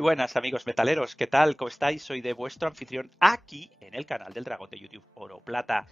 Buenas amigos metaleros, ¿qué tal? ¿Cómo estáis? Soy de vuestro anfitrión aquí en el canal del dragón de YouTube Oro Plata.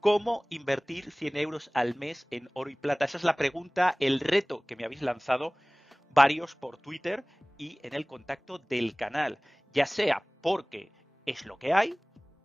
¿Cómo invertir 100 euros al mes en oro y plata? Esa es la pregunta, el reto que me habéis lanzado varios por Twitter y en el contacto del canal. Ya sea porque es lo que hay,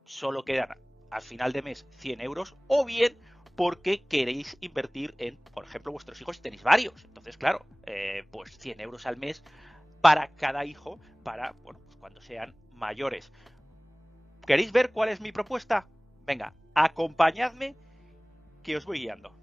solo quedan al final de mes 100 euros, o bien porque queréis invertir en, por ejemplo, vuestros hijos tenéis varios. Entonces, claro, eh, pues 100 euros al mes para cada hijo, para, bueno, pues cuando sean mayores. ¿Queréis ver cuál es mi propuesta? Venga, acompañadme que os voy guiando.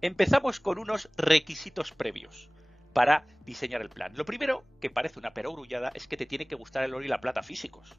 Empezamos con unos requisitos previos para diseñar el plan. Lo primero, que parece una perogrullada, es que te tiene que gustar el oro y la plata físicos.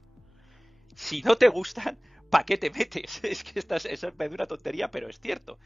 Si no te gustan, ¿para qué te metes? Es que esta, es una tontería, pero es cierto.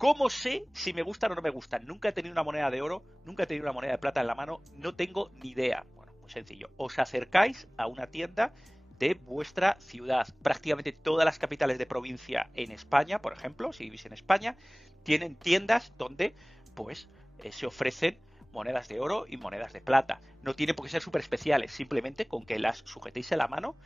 ¿Cómo sé si me gustan o no me gustan? Nunca he tenido una moneda de oro, nunca he tenido una moneda de plata en la mano, no tengo ni idea. Bueno, muy sencillo. Os acercáis a una tienda de vuestra ciudad. Prácticamente todas las capitales de provincia en España, por ejemplo, si vivís en España, tienen tiendas donde pues eh, se ofrecen monedas de oro y monedas de plata. No tiene por qué ser súper especiales, simplemente con que las sujetéis en la mano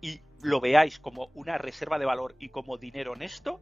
y lo veáis como una reserva de valor y como dinero honesto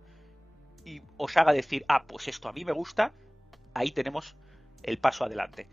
y os haga decir, ah, pues esto a mí me gusta, ahí tenemos el paso adelante.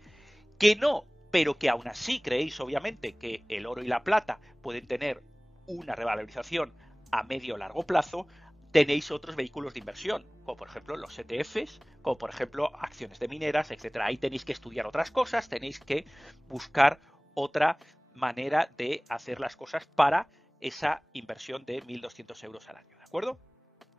Que no, pero que aún así creéis, obviamente, que el oro y la plata pueden tener una revalorización a medio o largo plazo, tenéis otros vehículos de inversión, como por ejemplo los ETFs, como por ejemplo acciones de mineras, etcétera. Ahí tenéis que estudiar otras cosas, tenéis que buscar otra manera de hacer las cosas para esa inversión de 1.200 euros al año, ¿de acuerdo?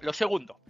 Lo segundo,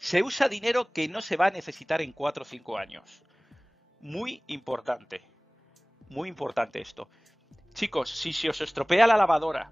se usa dinero que no se va a necesitar en 4 o 5 años. Muy importante, muy importante esto. Chicos, si se os estropea la lavadora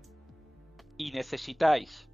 y necesitáis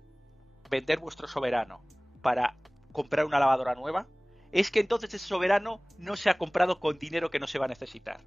vender vuestro soberano para comprar una lavadora nueva, es que entonces ese soberano no se ha comprado con dinero que no se va a necesitar.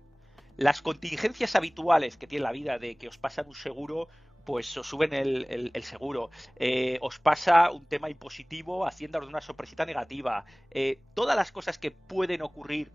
Las contingencias habituales que tiene la vida de que os pasan un seguro pues os suben el, seguro, eh, os pasa un tema impositivo haciéndoos una sorpresita negativa. Eh, todas las cosas que pueden ocurrir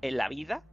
en la vida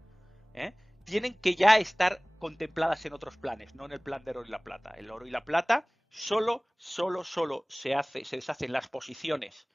¿eh? tienen que ya estar contempladas en otros planes, no en el plan de oro y la plata. El oro y la plata solo, solo, solo se hace, se deshacen las posiciones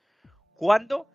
cuando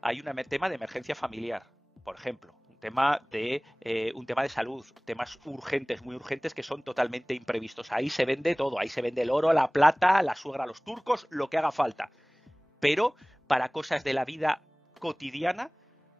hay un tema de emergencia familiar, por ejemplo tema de eh, un tema de salud, temas urgentes, muy urgentes que son totalmente imprevistos. Ahí se vende todo, ahí se vende el oro, la plata, la suegra los turcos, lo que haga falta. Pero para cosas de la vida cotidiana,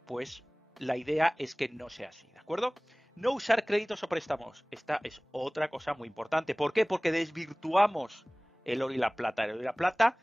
pues la idea es que no sea así, ¿de acuerdo? No usar créditos o préstamos. Esta es otra cosa muy importante. ¿Por qué? Porque desvirtuamos el oro y la plata. El oro y la plata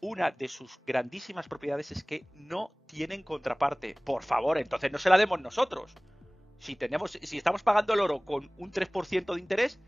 una de sus grandísimas propiedades es que no tienen contraparte. Por favor, entonces no se la demos nosotros. Si tenemos, si estamos pagando el oro con un 3% de interés,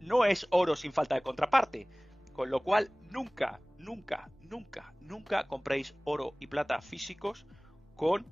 no es oro sin falta de contraparte. Con lo cual, nunca, nunca, nunca, nunca compréis oro y plata físicos con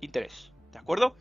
interés. ¿De acuerdo?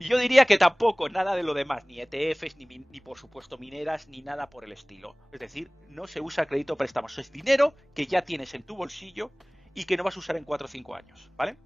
Y yo diría que tampoco nada de lo demás, ni ETFs, ni, ni, por supuesto mineras, ni nada por el estilo. Es decir, no se usa crédito préstamos. Es dinero que ya tienes en tu bolsillo y que no vas a usar en 4 o 5 años, ¿vale?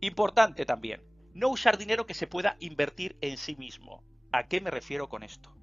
Importante también, no usar dinero que se pueda invertir en sí mismo. ¿A qué me refiero con esto?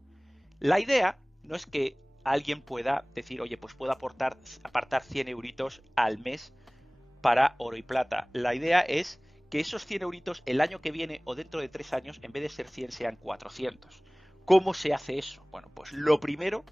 La idea no es que alguien pueda decir, oye, pues puedo aportar, apartar 100 euritos al mes para oro y plata. La idea es que esos 100 euritos el año que viene o dentro de 3 años, en vez de ser 100, sean 400. ¿Cómo se hace eso? Bueno, pues lo primero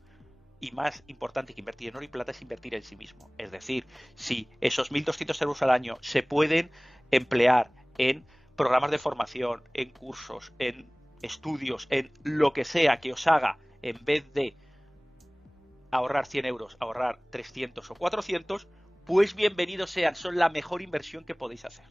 y más importante que invertir en oro y plata es invertir en sí mismo. Es decir, si esos 1.200 euros al año se pueden emplear en programas de formación, en cursos, en estudios, en lo que sea que os haga, en vez de ahorrar 100 euros, ahorrar 300 o 400, pues bienvenidos sean, son la mejor inversión que podéis hacer.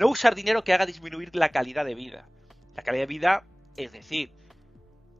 No usar dinero que haga disminuir la calidad de vida. La calidad de vida, es decir,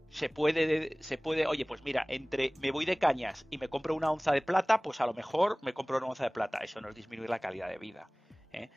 se puede, se puede, oye, pues mira, entre me voy de cañas y me compro una onza de plata, pues a lo mejor me compro una onza de plata. Eso no es disminuir la calidad de vida. ¿eh?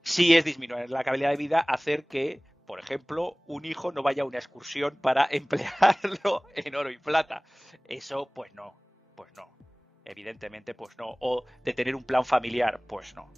Sí es disminuir la calidad de vida, hacer que, por ejemplo, un hijo no vaya a una excursión para emplearlo en oro y plata. Eso, pues no, pues no. Evidentemente, pues no. O de tener un plan familiar, pues no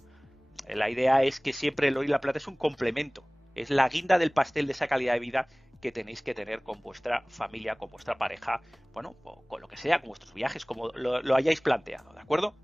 La idea es que siempre el oro y la plata es un complemento, es la guinda del pastel de esa calidad de vida que tenéis que tener con vuestra familia, con vuestra pareja, bueno, con lo que sea, con vuestros viajes, como lo, lo hayáis planteado, ¿de acuerdo?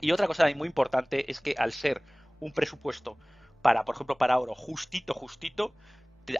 Y otra cosa muy importante es que al ser un presupuesto para, por ejemplo, para oro justito, justito,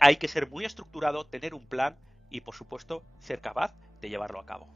hay que ser muy estructurado, tener un plan y, por supuesto, ser capaz de llevarlo a cabo.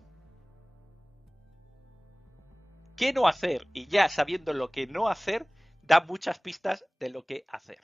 ¿Qué no hacer? Y ya sabiendo lo que no hacer, da muchas pistas de lo que hacer.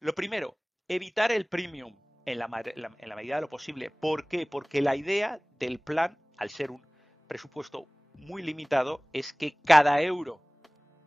Lo primero, evitar el premium en la, medida de lo posible. ¿Por qué? Porque la idea del plan, al ser un presupuesto muy limitado, es que cada euro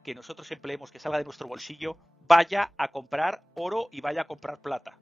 que nosotros empleemos, que salga de nuestro bolsillo, vaya a comprar oro y vaya a comprar plata.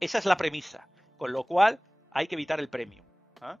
Esa es la premisa. Con lo cual, hay que evitar el premium. ¿ah?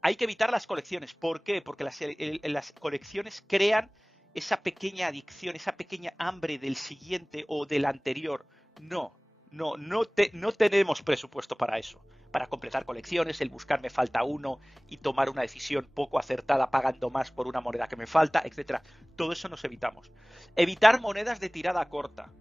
Hay que evitar las colecciones. ¿Por qué? Porque las colecciones crean esa pequeña adicción, esa pequeña hambre del siguiente o del anterior. No, no, no, no tenemos presupuesto para eso. Para completar colecciones, el buscar me falta uno y tomar una decisión poco acertada pagando más por una moneda que me falta, etcétera. Todo eso nos evitamos. Evitar monedas de tirada corta.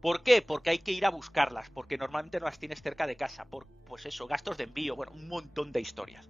¿Por qué? Porque hay que ir a buscarlas, porque normalmente no las tienes cerca de casa, por pues eso, gastos de envío, bueno, un montón de historias.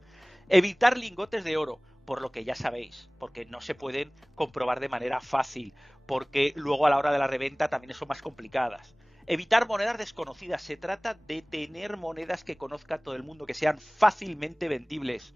Evitar lingotes de oro, por lo que ya sabéis, porque no se pueden comprobar de manera fácil, porque luego a la hora de la reventa también son más complicadas. Evitar monedas desconocidas, se trata de tener monedas que conozca todo el mundo, que sean fácilmente vendibles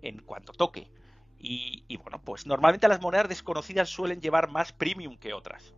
en cuanto toque. Y, bueno, pues normalmente las monedas desconocidas suelen llevar más premium que otras.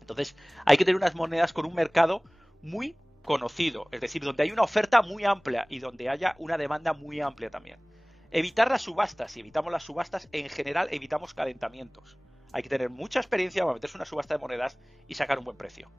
Entonces, hay que tener unas monedas con un mercado muy conocido, es decir, donde hay una oferta muy amplia y donde haya una demanda muy amplia también. Evitar las subastas. Si evitamos las subastas, en general evitamos calentamientos. Hay que tener mucha experiencia para meterse una subasta de monedas y sacar un buen precio.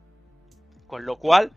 Con lo cual,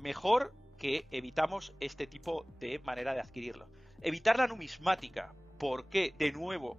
mejor que evitamos este tipo de manera de adquirirlo. Evitar la numismática. ¿Por qué? De nuevo,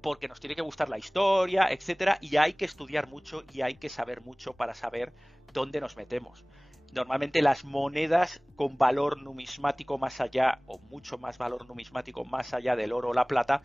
porque nos tiene que gustar la historia, etcétera, y hay que estudiar mucho y hay que saber mucho para saber dónde nos metemos. Normalmente las monedas con valor numismático más allá, o mucho más valor numismático más allá del oro o la plata,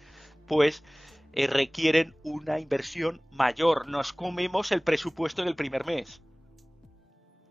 pues eh, requieren una inversión mayor. Nos comemos el presupuesto del primer mes.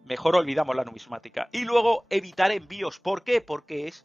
Mejor olvidamos la numismática. Y luego evitar envíos. ¿Por qué? Porque es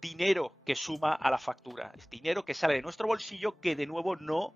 dinero que suma a la factura, es dinero que sale de nuestro bolsillo que de nuevo no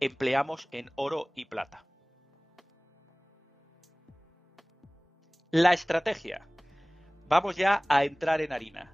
empleamos en oro y plata. La estrategia. Vamos ya a entrar en harina.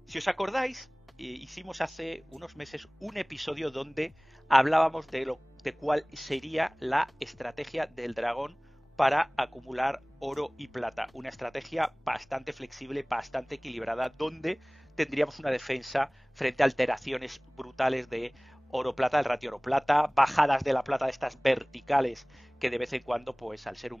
Si os acordáis, eh, hicimos hace unos meses un episodio donde hablábamos de lo de cuál sería la estrategia del dragón para acumular oro y plata. Una estrategia bastante flexible, bastante equilibrada, donde tendríamos una defensa frente a alteraciones brutales de oro-plata, el ratio oro-plata, bajadas de la plata estas verticales que de vez en cuando, pues al ser un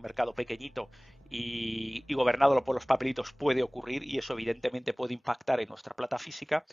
mercado pequeñito y, y gobernado por los papelitos puede ocurrir y eso evidentemente puede impactar en nuestra plata física.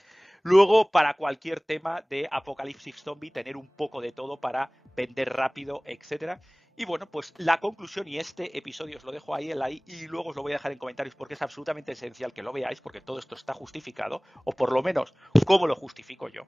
Luego, para cualquier tema de apocalipsis zombie, tener un poco de todo para vender rápido, etcétera. Y bueno, pues la conclusión y este episodio os lo dejo ahí la i y luego os lo voy a dejar en comentarios porque es absolutamente esencial que lo veáis porque todo esto está justificado, o por lo menos cómo lo justifico yo,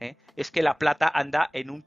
¿eh? es que la plata anda en un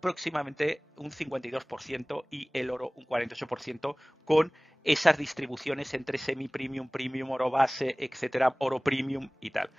próximamente un 52% y el oro un 48% con esas distribuciones entre semi-premium, premium, oro base, etcétera, oro premium y tal.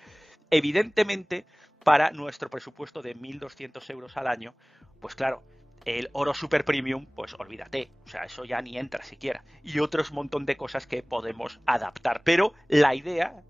Evidentemente, para nuestro presupuesto de 1.200 euros al año, pues claro, el oro super premium, pues olvídate, o sea, eso ya ni entra siquiera. Y otros montón de cosas que podemos adaptar. Pero la idea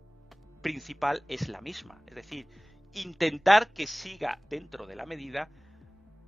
principal es la misma, es decir, intentar que siga dentro de la medida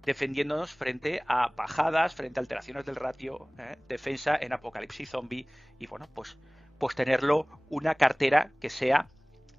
defendiéndonos frente a bajadas, frente a alteraciones del ratio, ¿eh? defensa en apocalipsis zombie y bueno, pues, pues tenerlo una cartera que sea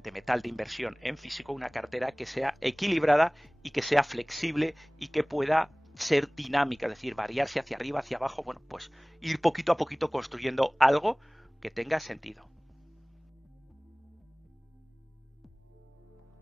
de metal de inversión en físico, una cartera que sea equilibrada y que sea flexible y que pueda ser dinámica, es decir, variarse hacia arriba, hacia abajo, bueno, pues ir poquito a poquito construyendo algo que tenga sentido.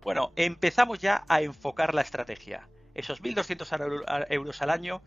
Bueno, empezamos ya a enfocar la estrategia. Esos 1.200 euros al año,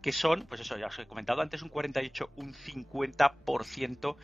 que son, pues eso ya os he comentado antes, un 48, un 50%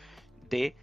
de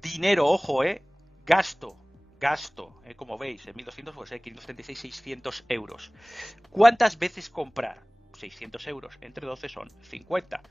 dinero, ojo, eh, gasto, gasto, eh, como veis, en 1.200, pues eh, 536, 600 euros. ¿Cuántas veces comprar? 600 euros entre 12 son 50.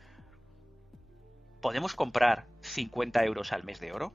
¿Podemos comprar 50 euros al mes de oro?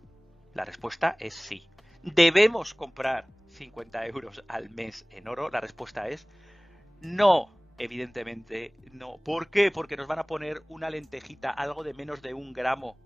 La respuesta es sí. ¿Debemos comprar 50 euros al mes en oro? La respuesta es no. Evidentemente no. ¿Por qué? Porque nos van a poner una lentejita, algo de menos de un gramo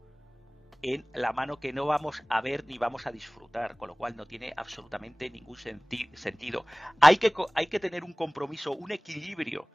en la mano que no vamos a ver ni vamos a disfrutar, con lo cual no tiene absolutamente ningún sentido. Hay que, tener un compromiso, un equilibrio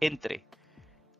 entre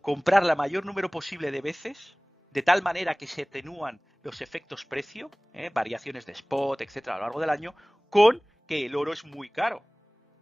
comprar la mayor número posible de veces, de tal manera que se atenúan los efectos precio, ¿eh? variaciones de spot, etcétera, a lo largo del año, con que el oro es muy caro.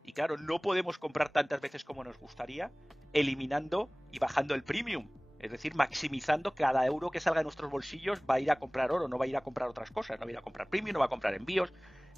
Y claro, no podemos comprar tantas veces como nos gustaría, eliminando y bajando el premium. Es decir, maximizando cada euro que salga de nuestros bolsillos va a ir a comprar oro, no va a ir a comprar otras cosas, no va a ir a comprar premium, no va a comprar envíos,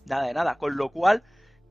nada de nada. Con lo cual,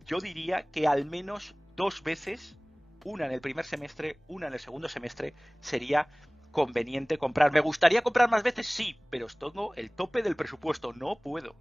yo diría que al menos dos veces, una en el primer semestre, una en el segundo semestre, sería conveniente comprar. ¿Me gustaría comprar más veces? Sí, pero tengo el tope del presupuesto, no puedo.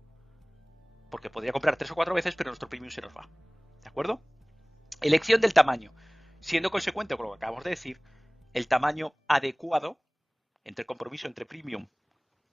Porque podría comprar tres o cuatro veces, pero nuestro premium se nos va. ¿De acuerdo? Elección del tamaño. Siendo consecuente con lo que acabamos de decir, el tamaño adecuado entre compromiso entre premium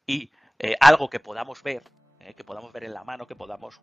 y eh, algo que podamos ver, eh, que podamos ver en la mano, que podamos,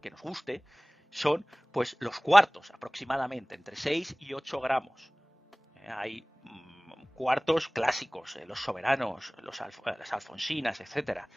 que nos guste, son pues los cuartos aproximadamente, entre 6 y 8 gramos. Eh, hay mm, cuartos clásicos, los soberanos, los las alfonsinas, etcétera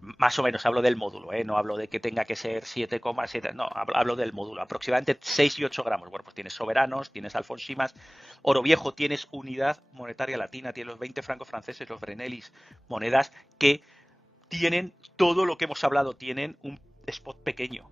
más o menos hablo del módulo, ¿eh? no hablo de que tenga que ser 7,7, no, hablo, del módulo, aproximadamente 6 y 8 gramos. Bueno, pues tienes soberanos, tienes alfonsimas, oro viejo, tienes unidad monetaria latina, tienes los 20 francos franceses, los brenelis, monedas que tienen todo lo que hemos hablado, tienen un spot pequeño,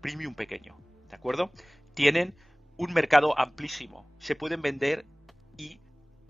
premium pequeño, ¿de acuerdo? Tienen un mercado amplísimo, se pueden vender y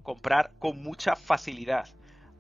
comprar con mucha facilidad.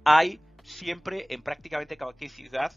Hay siempre en prácticamente cualquier ciudad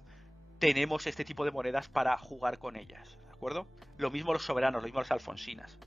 tenemos este tipo de monedas para jugar con ellas, ¿de acuerdo? Lo mismo los soberanos, lo mismo los alfonsinas.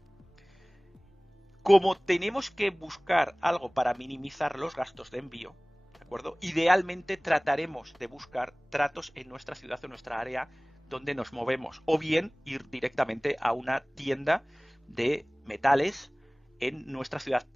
Como tenemos que buscar algo para minimizar los gastos de envío, ¿de acuerdo? Idealmente trataremos de buscar tratos en nuestra ciudad o nuestra área donde nos movemos, o bien ir directamente a una tienda de metales en nuestra ciudad.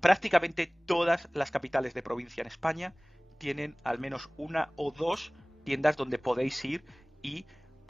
Prácticamente todas las capitales de provincia en España tienen al menos una o dos tiendas donde podéis ir y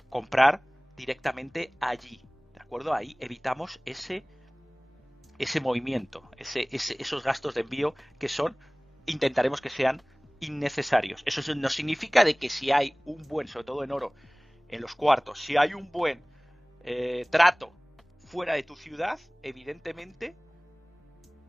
comprar directamente allí. ¿De acuerdo? Ahí evitamos ese, ese movimiento, ese, esos gastos de envío que son, intentaremos que sean innecesarios. Eso no significa de que si hay un buen, sobre todo en oro, en los cuartos, si hay un buen eh, trato fuera de tu ciudad, evidentemente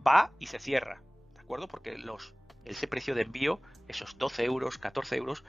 va y se cierra. ¿De acuerdo? Porque los ese precio de envío, esos 12 euros, 14 euros,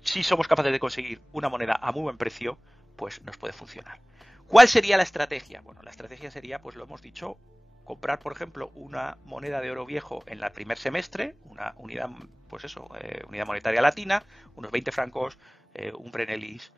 si somos capaces de conseguir una moneda a muy buen precio, pues nos puede funcionar. ¿Cuál sería la estrategia? Bueno, la estrategia sería, pues lo hemos dicho, comprar, por ejemplo, una moneda de oro viejo en el primer semestre, una unidad, pues eso, eh, unidad monetaria latina, unos 20 francos, eh, un Brenelis,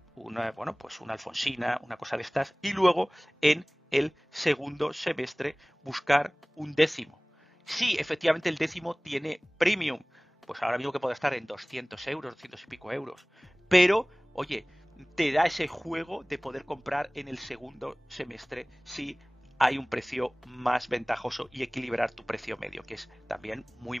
una, bueno, pues una Alfonsina, una cosa de estas, y luego en el segundo semestre buscar un décimo, Sí, efectivamente el décimo tiene premium. Pues ahora mismo que puede estar en 200 euros, 200 y pico euros. Pero, oye, te da ese juego de poder comprar en el segundo semestre si hay un precio más ventajoso y equilibrar tu precio medio, que es también muy,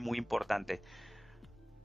muy importante.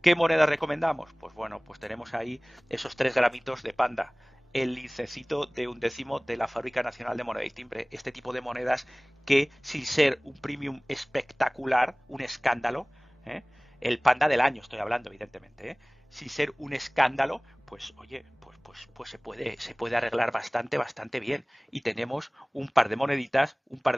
¿Qué moneda recomendamos? Pues bueno, pues tenemos ahí esos 3 gramitos de panda el lincecito de un décimo de la Fábrica Nacional de Moneda y Timbre. Este tipo de monedas que, sin ser un premium espectacular, un escándalo, ¿eh? el panda del año estoy hablando, evidentemente, ¿eh? sin ser un escándalo, pues oye, pues, pues, pues se puede, se puede arreglar bastante, bastante bien. Y tenemos un par de moneditas, un par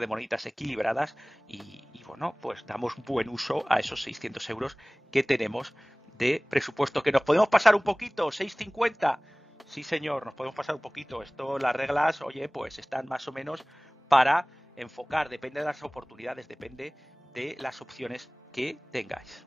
de moneditas equilibradas, y, y bueno, pues damos buen uso a esos 600 euros que tenemos de presupuesto. Que nos podemos pasar un poquito, 650 sí señor, nos podemos pasar un poquito. Esto, las reglas, oye, pues están más o menos para enfocar, depende de las oportunidades, depende de las opciones que tengáis.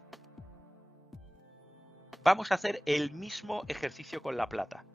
Vamos a hacer el mismo ejercicio con la plata.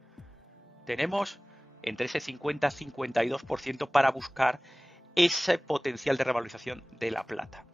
Tenemos entre ese 50-52% para buscar ese potencial de revalorización de la plata.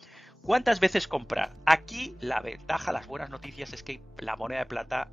¿Cuántas veces comprar? Aquí la ventaja, las buenas noticias es que la moneda de plata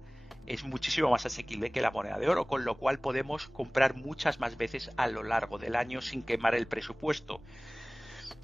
es muchísimo más asequible que la moneda de oro, con lo cual podemos comprar muchas más veces a lo largo del año sin quemar el presupuesto.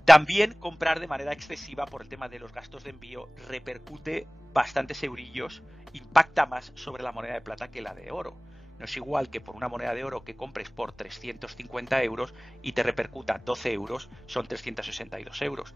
También comprar de manera excesiva por el tema de los gastos de envío repercute bastantes eurillos, impacta más sobre la moneda de plata que la de oro. No es igual que por una moneda de oro que compres por 350 euros y te repercuta 12 euros, son 362 euros.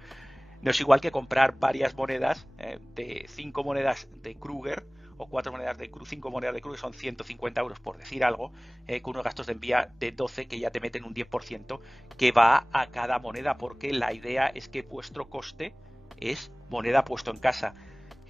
No es igual que comprar varias monedas, eh, de 5 monedas de Kruger, o cuatro monedas de cruz, cinco monedas de cruz, son 150 euros por decir algo, eh, con unos gastos de envía de 12 que ya te meten un 10% que va a cada moneda, porque la idea es que vuestro coste es moneda puesto en casa.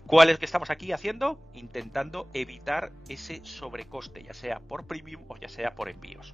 ¿Cuál es que estamos aquí haciendo? Intentando evitar ese sobrecoste, ya sea por premium o ya sea por envíos.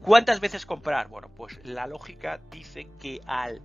¿Cuántas veces comprar? Bueno, pues la lógica dice que al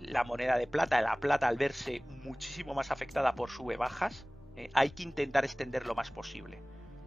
la moneda de plata, la plata al verse muchísimo más afectada por sube bajas, eh, hay que intentar extender lo más posible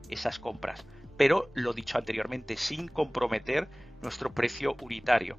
esas compras. Pero, lo dicho anteriormente, sin comprometer nuestro precio unitario.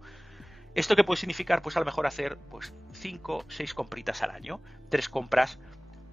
¿Esto qué puede significar? Pues a lo mejor hacer pues 5, 6 compritas al año, tres compras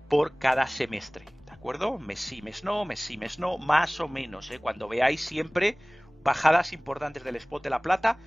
por cada semestre, ¿de acuerdo? Mes sí, mes no, mes sí, mes no, más o menos, ¿eh? cuando veáis siempre bajadas importantes del spot de la plata,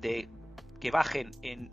de que bajen en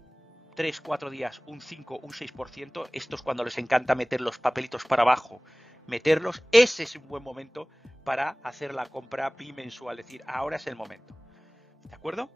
3, 4 días un 5, un 6%, esto es cuando les encanta meter los papelitos para abajo, meterlos, ese es un buen momento para hacer la compra bimensual, es decir, ahora es el momento. ¿De acuerdo?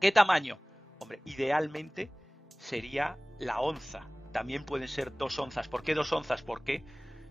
¿Qué tamaño? Hombre, idealmente sería la onza. También pueden ser dos onzas. ¿Por qué dos onzas? Porque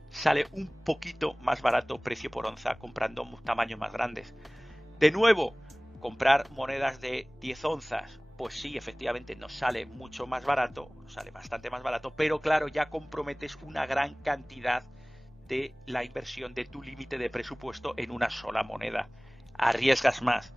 sale un poquito más barato precio por onza comprando tamaños más grandes. De nuevo, comprar monedas de 10 onzas pues sí, efectivamente nos sale mucho más barato, sale bastante más barato, pero claro, ya comprometes una gran cantidad de la inversión de tu límite de presupuesto en una sola moneda. Arriesgas más.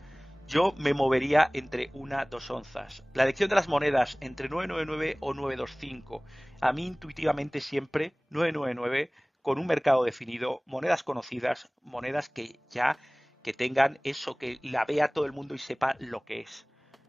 Yo me movería entre una, dos onzas. La elección de las monedas entre 999 o 925. A mí intuitivamente siempre 999 con un mercado definido, monedas conocidas, monedas que ya que tengan eso, que la vea todo el mundo y sepa lo que es.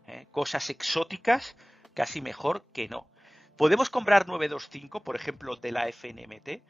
¿Eh? cosas exóticas, casi mejor que no. ¿Podemos comprar 925, por ejemplo, de la FNMT?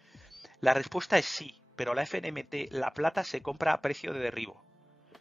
La respuesta es sí, pero la FNMT, la plata se compra a precio de derribo.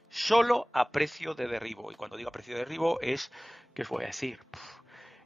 Solo a precio de derribo. Y cuando digo a precio de derribo es, ¿qué os voy a decir?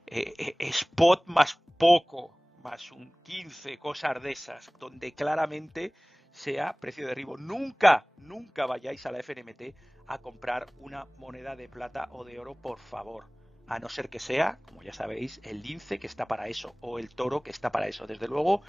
Eh, eh, spot más poco, más un 15, cosas de esas, donde claramente sea precio de derribo. Nunca, nunca vayáis a la FNMT a comprar una moneda de plata o de oro, por favor. A no ser que sea, como ya sabéis, el lince que está para eso, o el toro que está para eso. Desde luego,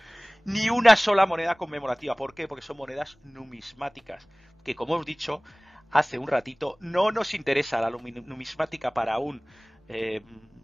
ni una sola moneda conmemorativa. ¿Por qué? Porque son monedas numismáticas, que como os he dicho hace un ratito, no nos interesa la numismática para un, eh,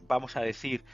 vamos a decir,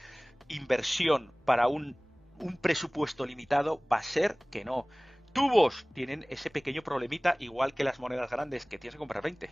inversión, para un, un presupuesto limitado, va a ser que no tubos tienen ese pequeño problemita, igual que las monedas grandes, que tienes que comprar 20.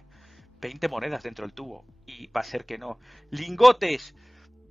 20 monedas dentro del tubo. Y va a ser que no. Lingotes.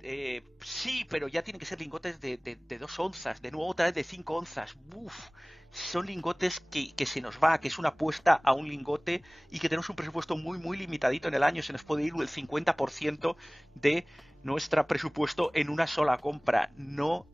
Eh, sí, pero ya tienen que ser lingotes de, de, 2 onzas. De nuevo otra vez de 5 onzas. Uf, son lingotes que, que, se nos va, que es una apuesta a un lingote y que tenemos un presupuesto muy, muy limitadito en el año. Se nos puede ir el 50% de nuestro presupuesto en una sola compra. No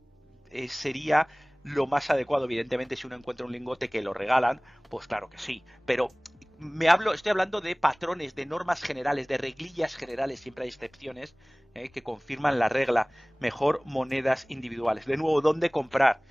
eh, sería lo más adecuado, evidentemente, si uno encuentra un lingote que lo regalan, pues claro que sí. Pero me hablo, estoy hablando de patrones, de normas generales, de reglillas generales, siempre hay excepciones eh, que confirman la regla. Mejor monedas individuales. De nuevo, ¿dónde comprar?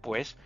Pues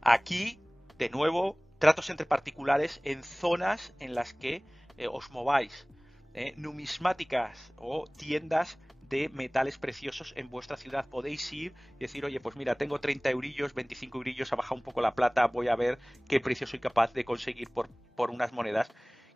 aquí, de nuevo, tratos entre particulares en zonas en las que eh, os mováis. Eh, numismáticas o tiendas de metales preciosos en vuestra ciudad. Podéis ir y decir, oye, pues mira, tengo 30 eurillos, 25 eurillos, ha bajado un poco la plata, voy a ver qué precio soy capaz de conseguir por, por unas monedas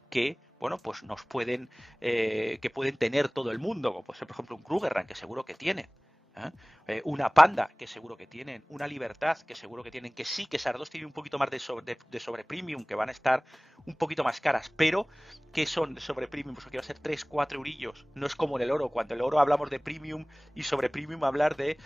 que bueno pues nos pueden eh, que pueden tener todo el mundo como por ejemplo un Krugerrand que seguro que tiene ¿eh? Eh, una panda, que seguro que tienen, una libertad, que seguro que tienen, que sí, que esas dos tienen un poquito más de sobre, de, sobre premium, que van a estar un poquito más caras, pero que son sobre premium, pues que va a ser 3, 4 eurillos, no es como en el oro, cuando en el oro hablamos de premium y sobre premium hablar de,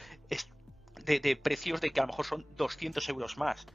de, precios de que a lo mejor son 200 euros más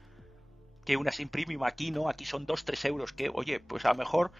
que una sin premium. Aquí no, aquí son 2, 3 euros, que oye, pues a lo mejor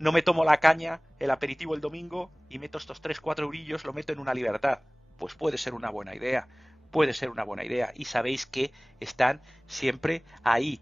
no me tomo la caña, el aperitivo el domingo y meto estos 3, 4 eurillos, lo meto en una libertad pues puede ser una buena idea, puede ser una buena idea. Y sabéis que están siempre ahí.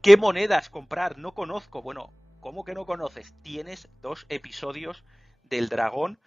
¿Qué monedas comprar? No conozco. Bueno, ¿cómo que no conoces? Tienes dos episodios del dragón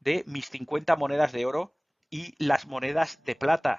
de mis 50 monedas de oro y las monedas de plata.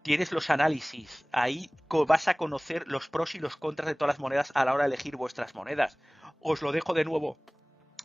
Tienes los análisis, ahí vas a conocer los pros y los contras de todas las monedas a la hora de elegir vuestras monedas. Os lo dejo de nuevo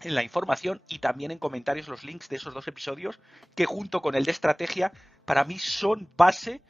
en la información y también en comentarios los links de esos dos episodios que junto con el de estrategia para mí son base,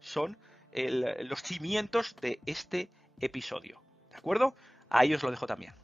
son los cimientos de este episodio. ¿De acuerdo? Ahí os lo dejo también.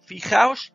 Fijaos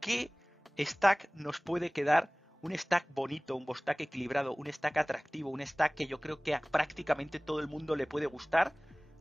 qué stack nos puede quedar un stack bonito, un stack equilibrado, un stack atractivo, un stack que yo creo que a prácticamente todo el mundo le puede gustar,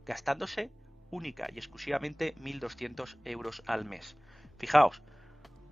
gastándose única y exclusivamente 1.200 euros al mes. Fijaos,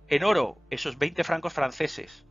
en oro, esos 20 francos franceses,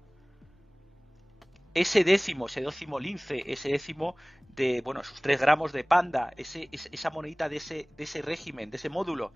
ese décimo, ese décimo lince, ese décimo de, bueno, esos 3 gramos de panda, ese, esa monedita de ese, de ese régimen, de ese módulo,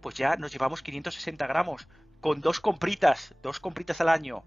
pues ya nos llevamos 560 gramos, con dos compritas, dos compritas al año,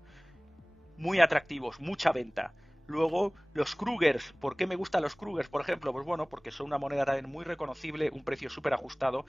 muy atractivos, mucha venta. Luego, los Krugers. ¿Por qué me gustan los Krugers, por ejemplo? Pues bueno, porque son una moneda también muy reconocible, un precio súper ajustado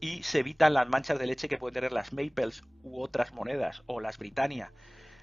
y se evitan las manchas de leche que pueden tener las Maples u otras monedas, o las Britannia.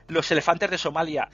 Los elefantes de Somalia,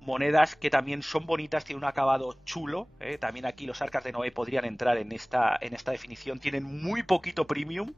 monedas que también son bonitas, tienen un acabado chulo. ¿eh? También aquí los arcas de Noé podrían entrar en esta, en esta definición. Tienen muy poquito premium,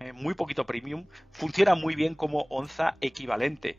¿eh? muy poquito premium. Funcionan muy bien como onza equivalente.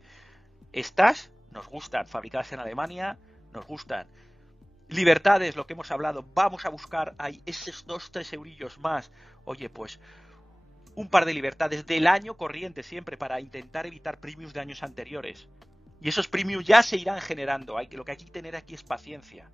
Estas nos gustan, fabricadas en Alemania, nos gustan. Libertades, lo que hemos hablado, vamos a buscar ahí esos dos, tres eurillos más. Oye, pues un par de libertades del año corriente siempre para intentar evitar premiums de años anteriores. Y esos premiums ya se irán generando. Hay, lo que hay que tener aquí es paciencia.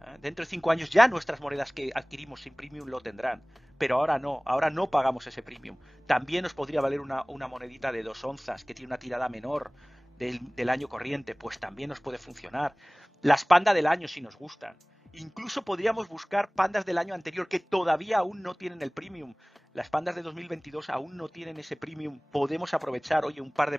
¿eh? Dentro de cinco años ya nuestras monedas que adquirimos sin premium lo tendrán. Pero ahora no, ahora no pagamos ese premium. También nos podría valer una, una monedita de dos onzas que tiene una tirada menor del, año corriente, pues también nos puede funcionar. Las pandas del año si nos gustan. Incluso podríamos buscar pandas del año anterior que todavía aún no tienen el premium. Las pandas de 2022 aún no tienen ese premium. Podemos aprovechar, oye, un par de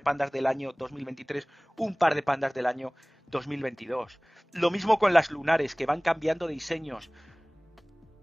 pandas del año 2023, un par de pandas del año 2022. Lo mismo con las lunares, que van cambiando de diseños.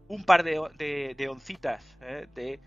Un par de, de, oncitas ¿eh? de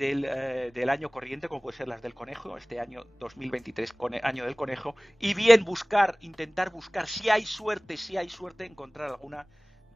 eh, del, año corriente, como puede ser las del conejo, este año 2023, año del conejo, y bien buscar, intentar buscar, si hay suerte, si hay suerte, encontrar alguna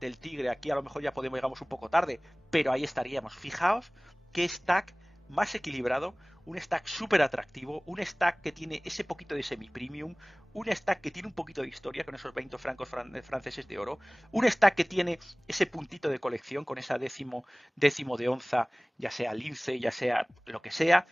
del tigre. Aquí a lo mejor ya podemos, llegamos un poco tarde, pero ahí estaríamos. Fijaos qué stack más equilibrado, un stack súper atractivo, un stack que tiene ese poquito de semi-premium, un stack que tiene un poquito de historia con esos 20 francos franceses de oro, un stack que tiene ese puntito de colección con esa décimo, décimo de onza, ya sea lince, ya sea lo que sea.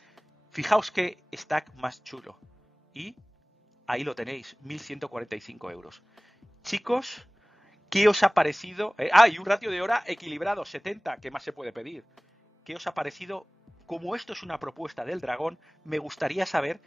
Fijaos qué stack más chulo. Y ahí lo tenéis, 1145 euros. Chicos, ¿qué os ha parecido? Eh, ah, y un ratio de hora equilibrado, 70, ¿qué más se puede pedir? ¿Qué os ha parecido como esto es una propuesta del dragón, me gustaría saber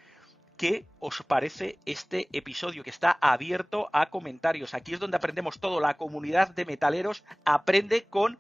qué os parece este episodio que está abierto a comentarios. Aquí es donde aprendemos todo. La comunidad de metaleros aprende con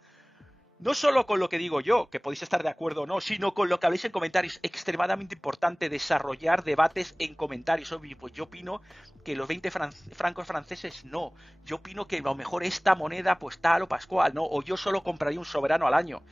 no solo con lo que digo yo, que podéis estar de acuerdo o no, sino con lo que habléis en comentarios. Extremadamente importante desarrollar debates en comentarios. Pues yo opino que los 20 francos franceses no. Yo opino que a lo mejor esta moneda, pues tal o pascual, no. O yo solo compraría un soberano al año.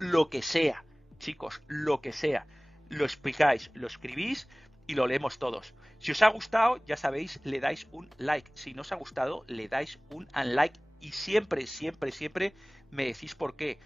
Lo que sea chicos, lo que sea. Lo explicáis, lo escribís y lo leemos todos. Si os ha gustado, ya sabéis, le dais un like. Si no os ha gustado, le dais un unlike. Y siempre, siempre, siempre me decís por qué.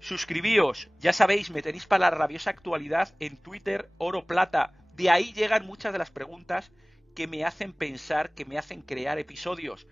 Suscribíos, ya sabéis, me tenéis para la rabiosa actualidad en Twitter, oro plata. De ahí llegan muchas de las preguntas que me hacen pensar, que me hacen crear episodios.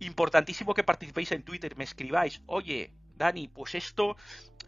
Importantísimo que participéis en Twitter, me escribáis, oye, Dani, pues esto,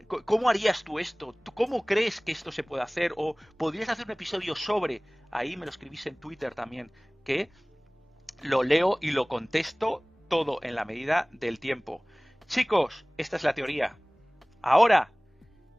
¿cómo harías tú esto? ¿Tú cómo crees que esto se puede hacer? O podrías hacer un episodio sobre, ahí me lo escribís en Twitter también, que lo leo y lo contesto todo en la medida del tiempo. Chicos, esta es la teoría. Ahora,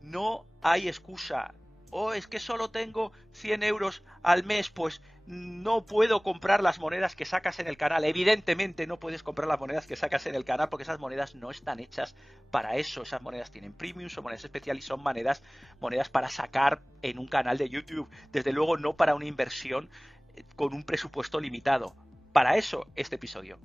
no hay excusa. Oh, es que solo tengo 100 euros al mes, pues no puedo comprar las monedas que sacas en el canal. Evidentemente no puedes comprar las monedas que sacas en el canal porque esas monedas no están hechas para eso. Esas monedas tienen premium, son monedas especiales y son monedas, monedas para sacar en un canal de YouTube. Desde luego no para una inversión eh, con un presupuesto limitado. Para eso este episodio.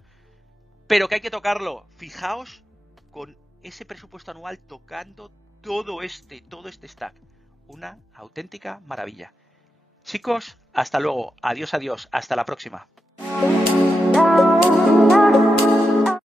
Pero que hay que tocarlo. Fijaos con ese presupuesto anual tocando todo este, todo este stack. Una auténtica maravilla. Chicos, hasta luego. Adiós, adiós. Hasta la próxima.